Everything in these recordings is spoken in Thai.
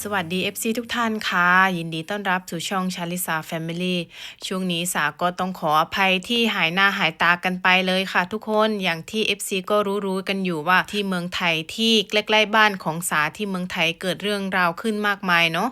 สวัสดี FC ทุกท่านค่ะ ยินดีต้อนรับสู่ช่องชาลิสาแฟมิลี่ช่วงนี้สาก็ต้องขออภัยที่หายหน้าหายตากันไปเลยค่ะทุกคนอย่างที่ FC ก็รู้ๆกันอยู่ว่าที่เมืองไทยที่ใกล้ๆบ้านของสาที่เมืองไทยเกิดเรื่องราวขึ้นมากมายเนาะ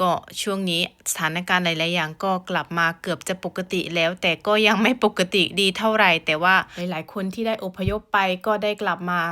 ก็ช่วงนี้สถานการณ์หลาย ๆ อย่างก็กลับมาเกือบจะปกติแล้ว แต่ก็ยังไม่ปกติดีเท่าไหร่ แต่ว่าหลาย ๆ คนที่ได้อพยพไปก็ได้กลับมา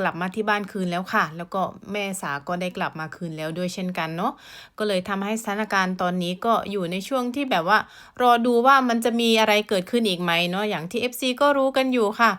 กลับมาที่บ้านคืนแล้วค่ะ แล้วก็แม่สาก็ได้กลับมาคืนแล้วด้วยเช่นกันเนาะก็เลยทำให้สถานการณ์ตอนนี้ก็อยู่ในช่วงที่แบบว่า รอดูว่ามันจะมีอะไรเกิดขึ้นอีกไหมเนาะอย่างที่ FC ก็รู้กันอยู่ค่ะ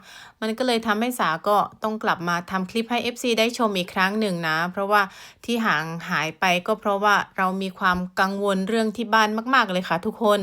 มันก็เลยทำให้สาก็ต้องกลับมาทำคลิปให้ FC ได้ชมอีกครั้งหนึ่งนะ เพราะว่าที่ห่างหายไปก็เพราะว่าเรามีความกังวลเรื่องที่บ้านมาก ๆเลยค่ะ ทุกคน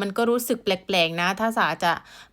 มันก็รู้สึกแปลกๆนะ ถ้าสาจะ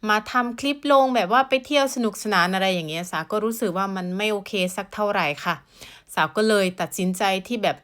มาทำคลิปลงแบบว่าไปเที่ยวสนุกสนานอะไรอย่างเงี้ยสาก็รู้สึกว่ามันไม่โอเคสักเท่าไหร่ค่ะ สาวก็เลยตัดสินใจที่แบบ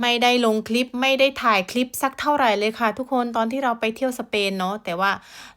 ไม่ได้ลงคลิปไม่ได้ถ่ายคลิปสักเท่าไหร่เลยค่ะ ทุกคนตอนที่เราไปเที่ยวสเปนเนาะแต่ว่า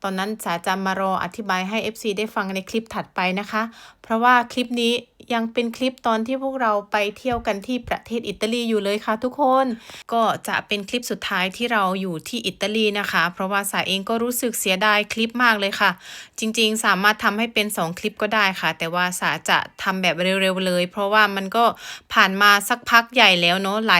ตอนนั้นสาจะมารออธิบายให้ FC ได้ฟังในคลิปถัดไปนะคะ เพราะว่าคลิปนี้ ยังเป็นคลิปตอนที่พวกเราไปเที่ยวกันที่ประเทศอิตาลีอยู่เลยค่ะทุกคน ก็จะเป็นคลิปสุดท้ายที่เราอยู่ที่อิตาลีนะคะ เพราะว่าสาเองก็รู้สึกเสียดายคลิปมากเลยค่ะ จริงๆ สามารถทำให้เป็น 2 คลิปก็ได้ค่ะ แต่ว่าสาจะทำแบบเร็วๆเลย เพราะว่ามันก็ผ่านมาสักพักใหญ่แล้วเนาะหลา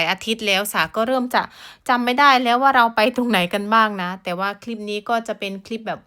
ยอาทิตย์แล้วสาก็เริ่มจะจำไม่ได้แล้วว่าเราไปตรงไหนกันบ้างนะ แต่ว่าคลิปนี้ก็จะเป็นคลิปแบบ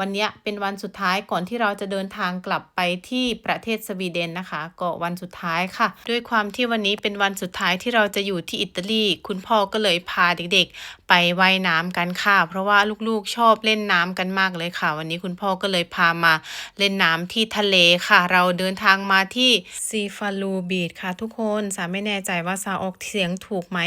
วันนี้เป็นวันสุดท้ายก่อนที่เราจะเดินทางกลับไปที่ประเทศสวีเดนนะคะ ก็วันสุดท้ายค่ะ ด้วยความที่วันนี้เป็นวันสุดท้ายที่เราจะอยู่ที่อิตาลี คุณพ่อก็เลยพาเด็กๆ ไปว่ายน้ำกันค่ะ เพราะว่าลูกๆชอบเล่นน้ำกันมากเลยค่ะ วันนี้คุณพ่อก็เลยพามาเล่นน้ำที่ทะเลค่ะ เราเดินทางมาที่ซีฟาลูบีดค่ะ ทุกคนสาไม่แน่ใจว่าสาออกเสียงถูกไหม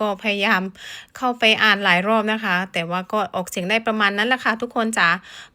ก็พยายามเข้าไปอ่านหลายรอบนะคะ แต่ว่าก็ออกเสียงได้ประมาณนั้นแหละค่ะ ทุกคนจ๋า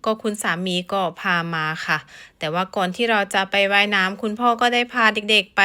ก็คุณสามีก็พามาค่ะ แต่ว่าก่อนที่เราจะไปว่ายน้ำคุณพ่อก็ได้พาเด็กๆไป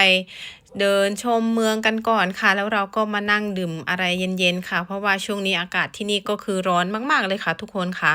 เดินชมเมืองกันก่อนค่ะ แล้วเราก็มานั่งดื่มอะไรเย็นๆค่ะ เพราะว่าช่วงนี้อากาศที่นี่ก็คือร้อนมากๆเลยค่ะ ทุกคนค่ะ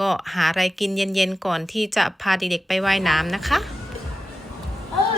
ก็หาอะไรกินเย็นๆก่อนที่จะพาเด็กๆไปว่ายน้ำนะคะ Oh,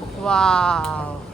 det var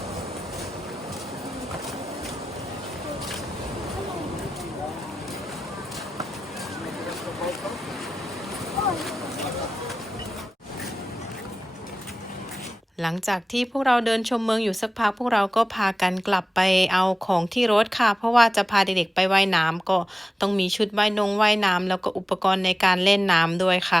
หลังจากที่พวกเราเดินชมเมืองอยู่สักพักพวกเราก็พากันกลับไปเอาของที่รถค่ะ เพราะว่าจะพาเด็กๆไปว่ายน้ำก็ต้องมีชุดว่ายนงว่ายน้ำแล้วก็อุปกรณ์ในการเล่นน้ำด้วยค่ะ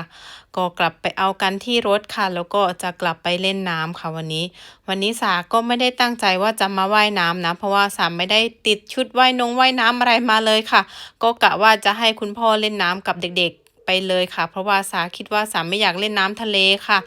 ก็กลับไปเอากันที่รถค่ะ แล้วก็จะกลับไปเล่นน้ำค่ะวันนี้ วันนี้สาก็ไม่ได้ตั้งใจว่าจะมาว่ายน้ำนะ เพราะว่าสาไม่ได้ติดชุดว่ายนงว่ายน้ำอะไรมาเลยค่ะ ก็กะว่าจะให้คุณพ่อเล่นน้ำกับเด็กๆ ไปเลยค่ะ เพราะว่าสาคิดว่าสาไม่อยากเล่นน้ำทะเลค่ะ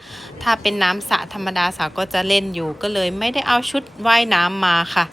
ถ้าเป็นน้ำสระธรรมดาสาก็จะเล่นอยู่ก็เลยไม่ได้เอาชุดว่ายน้ำมาค่ะ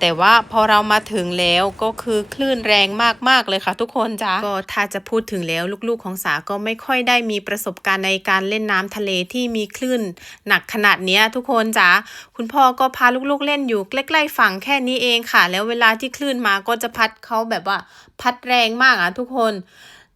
แต่ว่าพอเรามาถึงแล้วก็คือคลื่นแรงมากๆเลยค่ะ ทุกคนจ้าก็ถ้าจะพูดถึงแล้วลูกๆของสาก็ไม่ค่อยได้มีประสบการณ์ในการเล่นน้ำทะเลที่มีคลื่นหนักขนาดนี้ทุกคนจ้าคุณพ่อก็พาลูกๆเล่นอยู่ใกล้ๆฝั่งแค่นี้เองค่ะ แล้วเวลาที่คลื่นมาก็จะพัดเขาแบบว่าพัดแรงมากอะทุกคน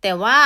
แต่ว่า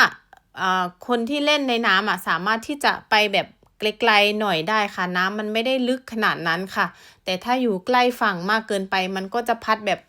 คนที่เล่นในน้ำอะสามารถที่จะไปแบบไกลๆหน่อยได้ค่ะ น้ำมันไม่ได้ลึกขนาดนั้นค่ะ แต่ถ้าอยู่ใกล้ฝั่งมากเกินไป มันก็จะพัดแบบ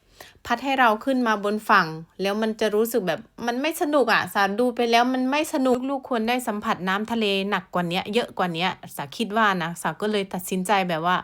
พัดให้เราขึ้นมาบนฝั่ง แล้วมันจะรู้สึกแบบมันไม่สนุกอะสาดูไปแล้วมันไม่สนุกลูกควรได้สัมผัสน้ำทะเลหนักกว่านี้เยอะกว่านี้สาคิดว่านะสาก็เลยตัดสินใจแบบว่า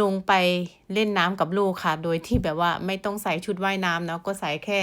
ลงไปเล่นน้ำกับลูกค่ะ โดยที่แบบว่าไม่ต้องใส่ชุดว่ายน้ำเนาะก็ใส่แค่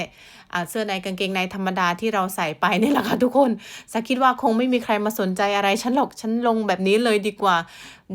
เสื้อในกางเกงในธรรมดาที่เราใส่ไปนี่แหละค่ะทุกคนสาคิดว่าคงไม่มีใครมาสนใจอะไรฉันหรอกฉันลงแบบนี้เลยดีกว่า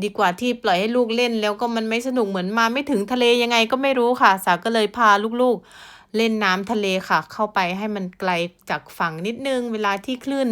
ดีกว่าที่ปล่อยให้ลูกเล่นแล้วก็มันไม่สนุกเหมือนมาไม่ถึงทะเลยังไงก็ไม่รู้ค่ะ สาก็เลยพาลูกๆ เล่นน้ำทะเลค่ะ เข้าไปให้มันไกลจากฝั่งนิดนึง เวลาที่คลื่น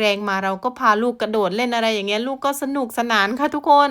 แรงๆมาเราก็พาลูกกระโดดเล่นอะไรอย่างเงี้ยลูกก็สนุกสนานค่ะทุกคน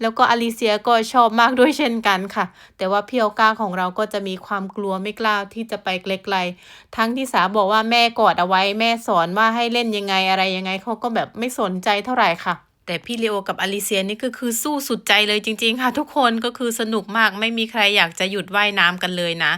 แล้วก็อลิเซียก็ชอบมากด้วยเช่นกันค่ะ แต่ว่าพี่โอกาของเราก็จะมีความกลัวไม่กล้าที่จะไปไกลๆทั้งที่สาบอกว่าแม่กอดเอาไว้แม่สอนว่าให้เล่นยังไงอะไรยังไงเขาก็แบบไม่สนใจเท่าไหร่ค่ะ แต่พี่เลโอกับอลิเซียนี่ก็คือสู้สุดใจเลยจริง ๆ ค่ะ ทุกคนก็คือสนุกมากไม่มีใครอยากจะหยุดว่ายน้ำกันเลยนะ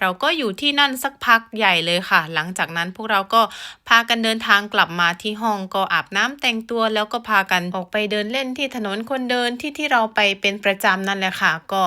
เราก็อยู่ที่นั่นสักพักใหญ่เลยค่ะ หลังจากนั้นพวกเราก็พากันเดินทางกลับมาที่ห้องก็อาบน้ำแต่งตัวแล้วก็พากันออกไปเดินเล่นที่ถนนคนเดินที่ที่เราไปเป็นประจำนั่นแหละค่ะ ก็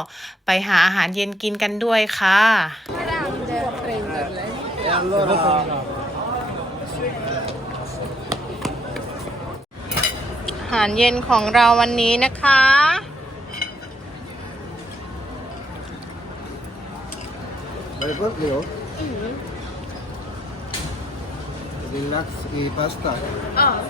ไปหาอาหารเย็นกินกันด้วยค่ะ E allora อา หารเย็นของเราวันนี้นะคะ vuoi proprio? Relax i pasta.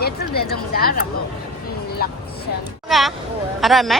Jag trodde de där var mm, laxen. ค่ะอร่อยไหม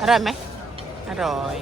อร่อยไหมอร่อย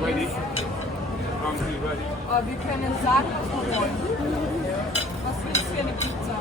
Ready? Hungry. Aber wir können sagen, was wir wollen. Was willst für eine Pizza?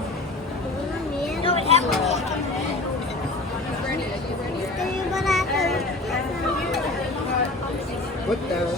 No, it happened. What down.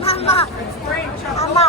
Mama, Mama,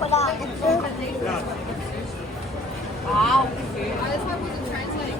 Mama, Mama, gut translate.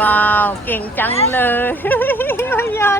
ว้าวเก่งจังเลยพยา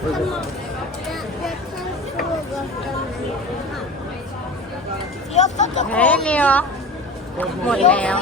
เฮ้ยเลียวหมดแล้ว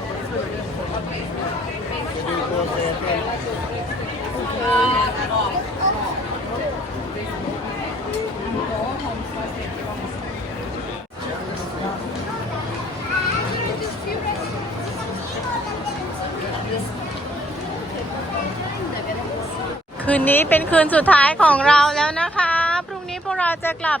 คืนนี้เป็นคืนสุดท้ายของเราแล้วนะคะ พรุ่งนี้พวกเราจะกลับ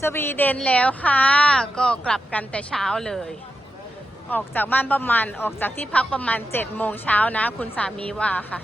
สวีเดนแล้วค่ะ ก็กลับกันแต่เช้าเลย ออกจากบ้านประมาณออกจากที่พักประมาณ7จ็ดโมงเช้านะ คุณสามีว่าค่ะ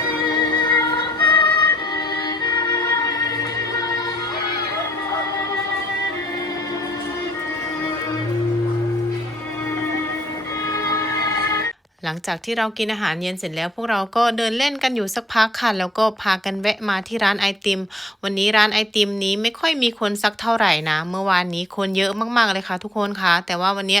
ลังจากที่เรากินอาหารเย็นเสร็จแล้ว พวกเราก็เดินเล่นกันอยู่สักพักค่ะ แล้วก็พากันแวะมาที่ร้านไอติม วันนี้ร้านไอติมนี้ไม่ค่อยมีคนสักเท่าไหร่นะ เมื่อวานนี้คนเยอะมากๆเลยค่ะ ทุกคนคะแต่ว่าวันนี้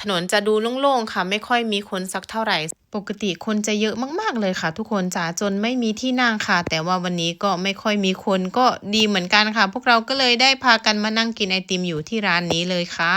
ถนนจะดูโล่งๆค่ะ ไม่ค่อยมีคนสักเท่าไหร่ ปกติคนจะเยอะมากๆเลยค่ะ ทุกคนจ๋าจนไม่มีที่นั่งค่ะ แต่ว่าวันนี้ก็ไม่ค่อยมีคนก็ดีเหมือนกันค่ะ พวกเราก็เลยได้พากันมานั่งกินไอติมอยู่ที่ร้านนี้เลยค่ะ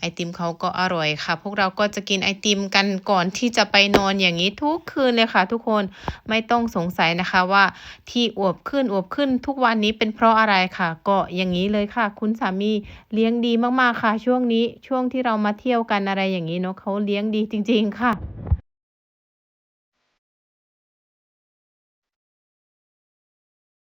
ไอติมเขาก็อร่อยค่ะ พวกเราก็จะกินไอติมกันก่อนที่จะไปนอนอย่างนี้ทุกคืนเลยค่ะ ทุกคนไม่ต้องสงสัยนะคะว่าที่อวบขึ้นอวบขึ้นทุกวันนี้เป็นเพราะอะไรค่ะ ก็อย่างนี้เลยค่ะ คุณสามีเลี้ยงดีมากๆค่ะ ช่วงนี้ช่วงที่เรามาเที่ยวกันอะไรอย่างนี้เนาะเขาเลี้ยงดีจริง ๆ ค่ะ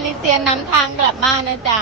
ให้อลิเซียนำทางกลับบ้านนะจ๊ะ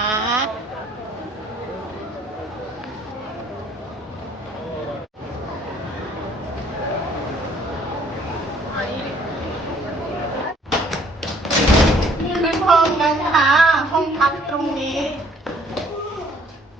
ขึ้นห้องนะคะห้องพักตรงนี้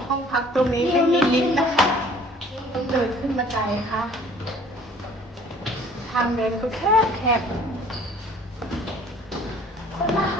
ห้องพักตรงนี้ไม่มีลิฟต์นะคะต้องเดินขึ้นบันไดค่ะ ทางเดินก็แคบแคบอ้า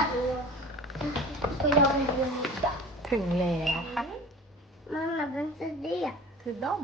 ว ถึงแล้วค่ะ Mamma, vänta det. คือด้อม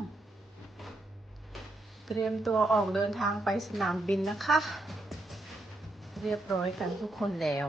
เตรียมตัวออกเดินทางไปสนามบินนะคะ เรียบร้อยกันทุกคนแล้ว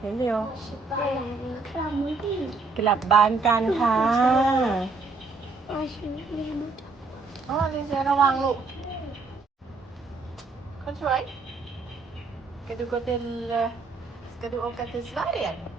เห็นเร็วกลับบ้านกันค่ะอ๋อลิเซียระวังลูกเขาช่วย Ska du gå till... eh, Ska du åka till Sverige? Mamma,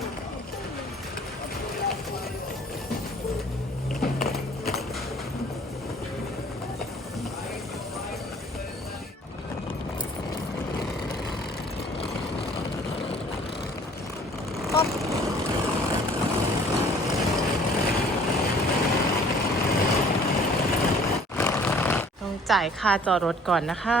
ต้องจ่ายค่าจอดรถก่อนนะคะ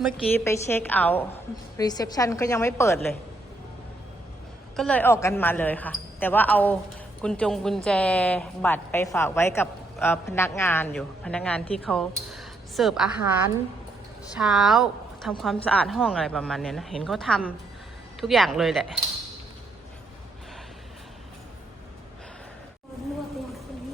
เมื่อกี้ไปเช็คเอาท์รีเซพชันก็ยังไม่เปิดเลย ก็เลยออกกันมาเลยค่ะ แต่ว่าเอากุญจงกุญแจบัตรไปฝากไว้กับพนักงานอยู่ พนักงานที่เขาเสิร์ฟอาหารเช้าทำความสะอาดห้องอะไรประมาณเนี้ยนะ เห็นเขาทำ ทุกอย่างเลยแหละ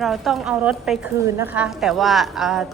เราต้องเอารถไปคืนนะคะ แต่ว่า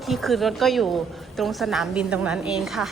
ที่คืนรถก็อยู่ตรงสนามบินตรงนั้นเองค่ะ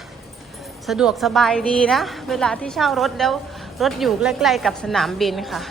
สะดวกสบายดีนะ เวลาที่เช่ารถแล้วรถอยู่ใกล้ๆกับสนามบินค่ะ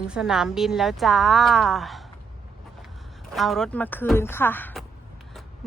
ถึงสนามบินแล้วจ้า เอารถมาคืนค่ะ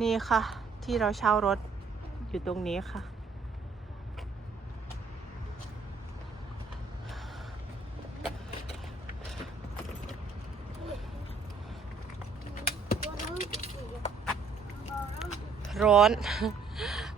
นี่ค่ะ ที่เราเช่ารถอยู่ตรงนี้ค่ะ ร้อน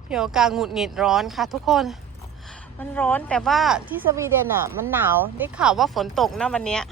พี่โอกาหงุดหงิดร้อนค่ะทุกคนมมันร้อนแต่ว่าที่สวีเดนอะ มันหนาว ได้ข่าวว่าฝนตกนะวันเนี้ย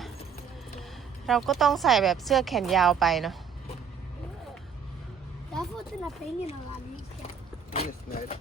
เราก็ต้องใส่แบบเสื้อแขนยาวไปเนาะ Jag har fått den här pengarna av Annika. Yes, right.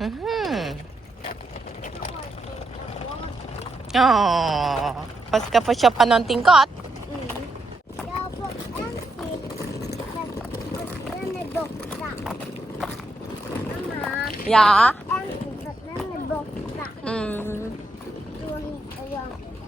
อื้อหืออ๋อ Vad ska få köpa någonting gott? Mm. Jag har fått en till, men den är borta. Mamma, Ja. en till, för den är borta. อืม Då hittar jag. Oskar, jag har fått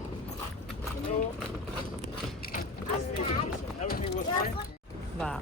ว้าว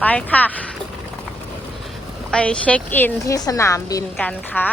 ไปค่ะ ไปเช็คอินที่สนามบินกันค่ะ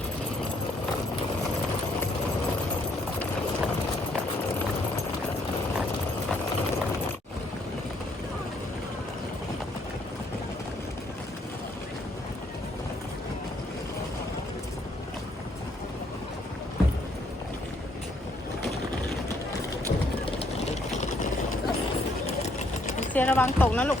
เสียระวังตกนะลูก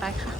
ไปค่ะ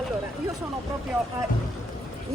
Allora, io sono proprio... eh,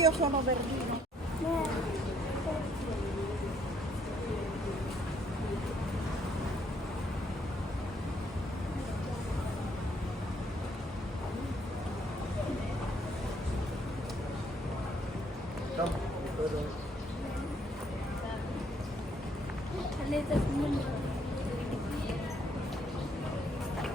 io sono verdino.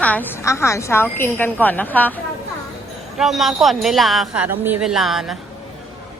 หารอาหารเช้ากินกันก่อนนะคะ เรามาก่อนเวลาค่ะ เรามีเวลานะ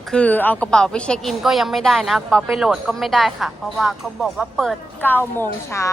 คือเอากระเป๋าไปเช็คอินก็ยังไม่ได้นะกระเป๋าไปโหลดก็ไม่ได้ค่ะ เพราะว่าเขาบอกว่าเปิด9โมงเช้า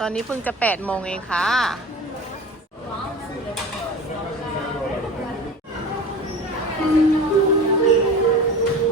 ตอนนี้เพิ่งจะ8โมงเองค่ะ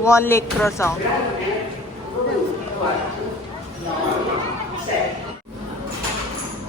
วอลเล็กครัวซอง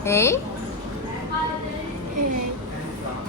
เฮ้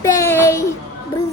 ย Babe.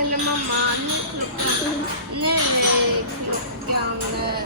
Eller mamma, nu är klockan... Nu är klockan eh,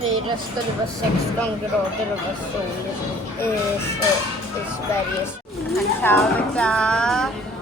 fyra ska det vara 16 grader och vara sol i, i Sverige. อาหารเช้านะจ๊ะ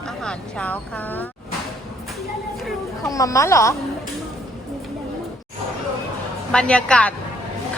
อาหารเช้าค่ะ ของมาม่าเหรอ บรรยากาศ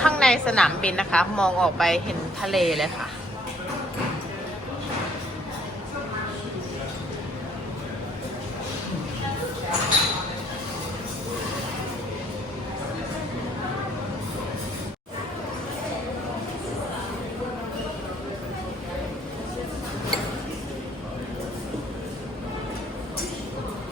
ข้างในสนามบินนะคะ มองออกไปเห็นทะเลเลยค่ะ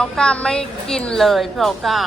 โอก้าไม่กินเลยพี่โอกา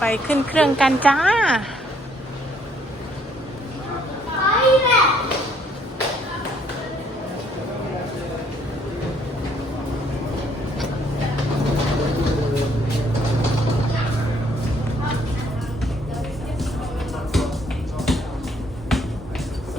ไปขึ้นเครื่องกันจ้า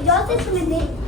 Jag ser som en ny.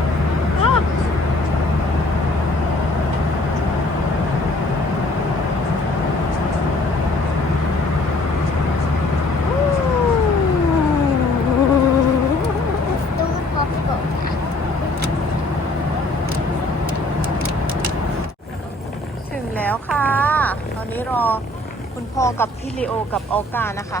อ พี่ ลีโอกับออกานะคะ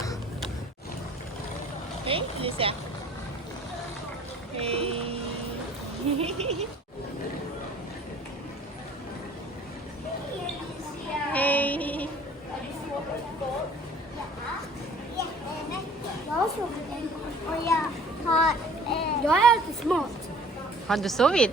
เฮ้ยลิซ่าเฮ้ยเฮ้ย Jag såg den och jag har... Eh, jag är alltid smart. Har du sovit?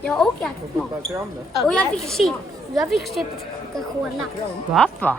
Jag åker alltid smart. Ta kram det. Och jag fick chips. Jag fick chips Coca-Cola. Varför?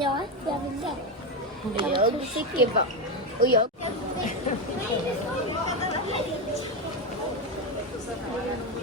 Yavaş yapacağım. Yok sik gibi. Uyuyor.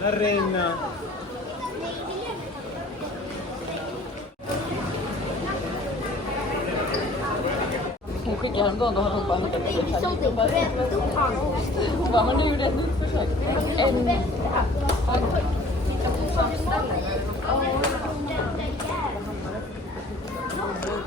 La renna. Hon skickar en dag då hon bara Hon bara, men nu gjorde jag ett nytt försök. En...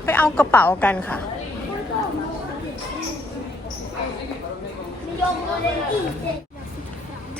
ไปเอากระเป๋ากันค่ะ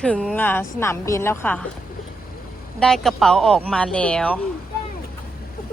ถึงสนามบินแล้วค่ะ ได้กระเป๋าออกมาแล้ว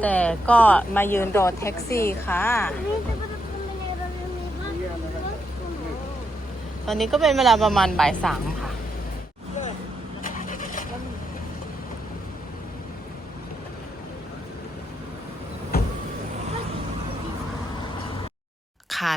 แต่ก็มายืนรอแท็กซี่ค่ะ ตอนนี้ก็เป็นเวลาประมาณบ่ายสามค่ะ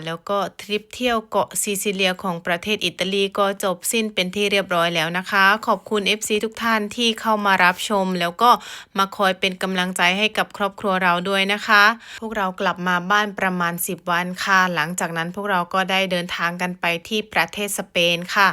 แล้วก็ทริปเที่ยวเกาะซิซิเลียของประเทศอิตาลีก็จบสิ้นเป็นที่เรียบร้อยแล้วนะคะ ขอบคุณ FC ทุกท่านที่เข้ามารับชม แล้วก็มาคอยเป็นกำลังใจให้กับครอบครัวเราด้วยนะคะ พวกเรากลับมาบ้านประมาณ 10 วันค่ะ หลังจากนั้นพวกเราก็ได้เดินทางกันไปที่ประเทศสเปนค่ะ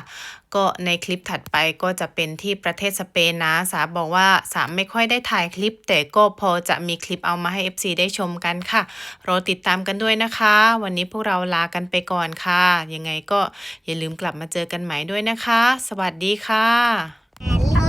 ก็ในคลิปถัดไปก็จะเป็นที่ประเทศสเปนนะ สาบอกว่าสาไม่ค่อยได้ถ่ายคลิป แต่ก็พอจะมีคลิปเอามาให้ FC ได้ชมกันค่ะรอติดตามกันด้วยนะคะ วันนี้พวกเราลากันไปก่อนค่ะ ยังไงก็อย่าลืมกลับมาเจอกันใหม่ด้วยนะคะ สวัสดีค่ะ